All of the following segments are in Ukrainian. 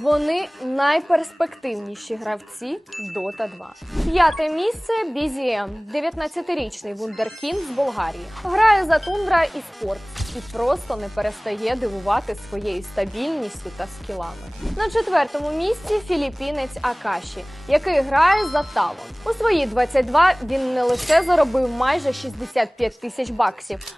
Вони найперспективніші гравці Dota 2. П'яте місце BZM, 19-річний вундеркін з Болгарії. Грає за тундра і спорт і просто не перестає дивувати своєю стабільністю та скілами. На четвертому місці філіппінець Акаші, який грає за Талон. У свої 22 він не лише заробив майже 65 тисяч баксів,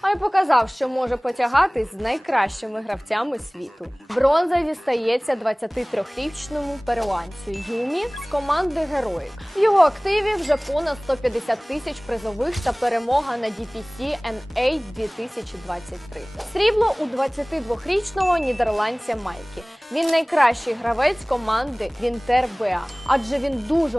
а й показав, що може потягати з найкращими гравцями світу. Бронза дістається 23-річному перуанцю Юмі з команди Героїк. В його активі вже понад 150 тисяч призових та перемога на DPC NA 2023. Срібло у 22-річного нідерландця Майкі. Він найкращий гравець команди Вінтер Беа, адже він дуже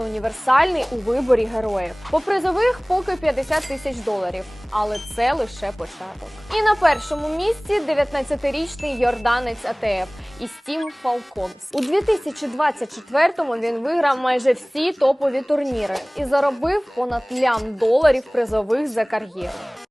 універсальний у виборі героїв. По призових поки 50 тисяч доларів, але це лише початок. І на першому місці 19-річний йорданець АТФ із Team Falcons. У 2024-му він виграв майже всі топові турніри і заробив понад лям доларів призових за кар'єру.